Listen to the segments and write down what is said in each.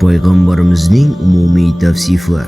payg'ambarimizning umumiy tavsifi.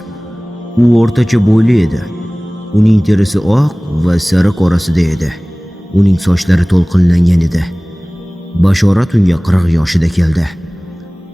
U o'rtacha bo'yli edi. Uning terisi oq va sariq orasida edi. Uning sochlari to'lqinlangan edi. Bashorat unga 40 yoshida keldi.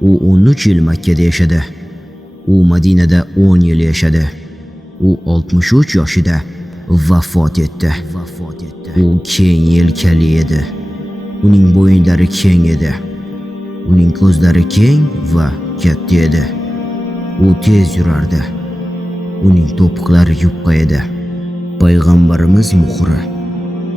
U 13 yil makkada yashadi. U madinada 10 yil yashadi. U 63 yoshida vafot etdi. U keng yelkali edi. Uning bo'yinlari keng edi. Uning ko'zlari keng va katta edi u tez yurardi. Uning to'piqlari yupqa edi. Payg'ambarimiz muhri.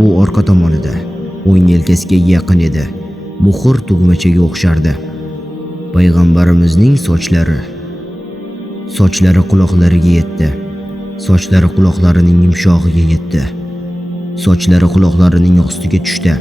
U orqa tomonida o'ng yelkasiga yaqin edi. Muhr tugmachaga o'xshardi. Payg'ambarimizning sochlari. Sochlari quloqlariga yetdi. Sochlari quloqlarining yumshog'iga yetdi. Sochlari quloqlarining ostiga tushdi.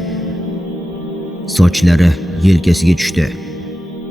Sochlari yelkasiga tushdi.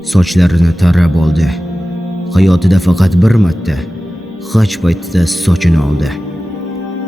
Sochlarini tarab oldi. Hayotida faqat bir marta haj paytida sochini oldi.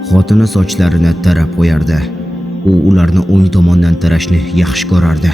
Xotini sochlarini tarab qo'yardi. U ularni o'ng tomondan tarashni yaxshi ko'rardi.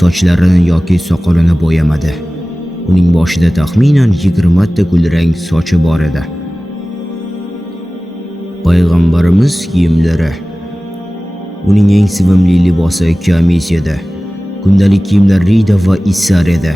Sochlarini yoki soqolini bo'yamadi. Uning boshida taxminan 20 ta kulrang sochi bor edi. Payg'ambarimiz kiyimlari. Uning eng sevimli libosi kamis edi. Kundalik kiyimlar rida va issar edi.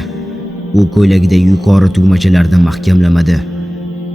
U ko'ylagida yuqori tugmachalarni mahkamlamadi.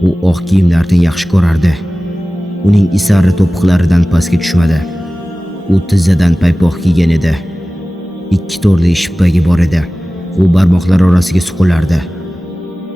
U oq kiyimlarni yaxshi ko'rardi. Uning isari to'piqlaridan pastga tushmadi. U tizzadan paypoq kiygan edi. Ikki to'rli shippagi bor edi. U barmoqlar orasiga suqilardi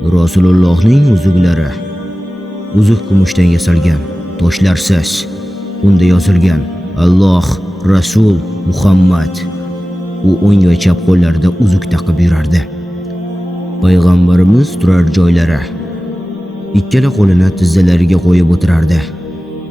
rasulullohning uzuklari uzuk kumushdan yasalgan toshlarsiz unda yozilgan alloh rasul muhammad. U o'ng va chap qo'llarida uzuk taqib yurardi. Payg'ambarimiz turar joylari. Ikkala qo'lini tizzalariga qo'yib o'tirardi.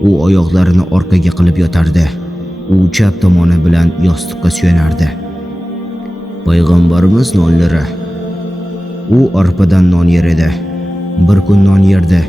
U oyoqlarini orqaga qilib yotardi. U chap tomoni bilan yostiqqa suyanardi. Payg'ambarimiz nonlari. U arpadan non yer edi. Bir kun non yerdi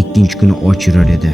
ikkinchi kuni och yurar edi.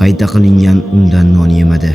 Qayta qilingan undan non yemadi.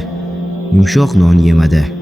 Yumshoq non yemadi.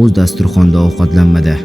O'z dasturxonda ovqatlanmadi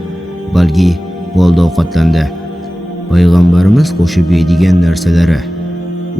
balki bolda ovqatlandi. Payg'ambarimiz qo'shib yeydigan narsalari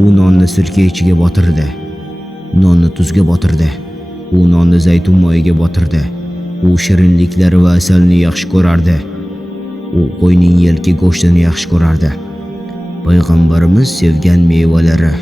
u nonni sirka ichiga botirdi nonni tuzga botirdi u nonni zaytun moyiga botirdi u shirinliklar va asalni yaxshi ko'rardi u qo'yning yelka go'shtini yaxshi ko'rardi. Payg'ambarimiz sevgan mevalari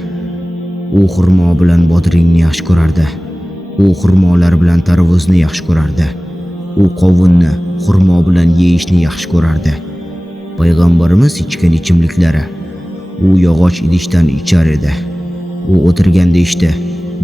u xurmo bilan bodringni yaxshi ko'rardi u xurmolar bilan tarvuzni yaxshi ko'rardi. U qovunni xurmo bilan yeyishni yaxshi ko'rardi. Payg'ambarimiz ichgan ichimliklari. U yog'och idishdan ichar edi. U o'tirganda ishda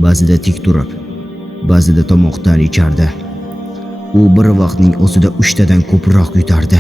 ba'zida tik turib ba'zida tomoqdan ichardi. U bir vaqtning o'zida uchtadan ko'proq yutardi.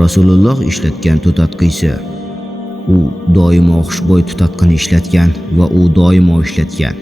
Rasululloh ishlatgan tutatqisi u doimo xushbo'y tutatqini ishlatgan va u doimo ishlatgan.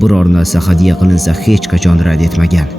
Biror narsa hadya qilinsa hech qachon rad etmagan.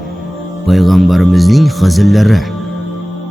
Payg'ambarimizning hazillari.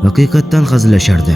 Haqiqatdan hazillashardi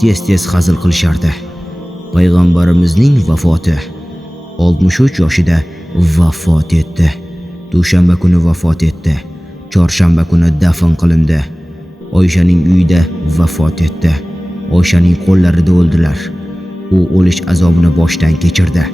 tez tez hazil qilishardi. Payg'ambarimizning vafoti 63 yoshida vafot etdi. Dushanba kuni vafot etdi. Chorshanba kuni dafn qilindi. Oyshaning uyida vafot etdi. Oyshaning qo'llarida o'ldilar. U o'lish azobini boshdan kechirdi.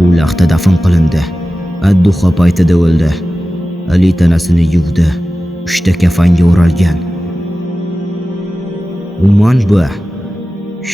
U laxta dafn qilindi. Adduha paytida o'ldi. Ali tanasini yuvdi. Uchta kafanga o'ralgan. Manba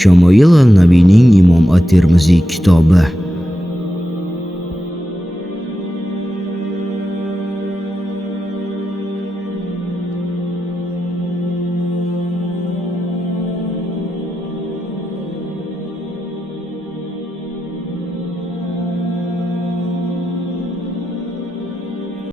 shamoil al nabiyning imom at-termiziy kitobi.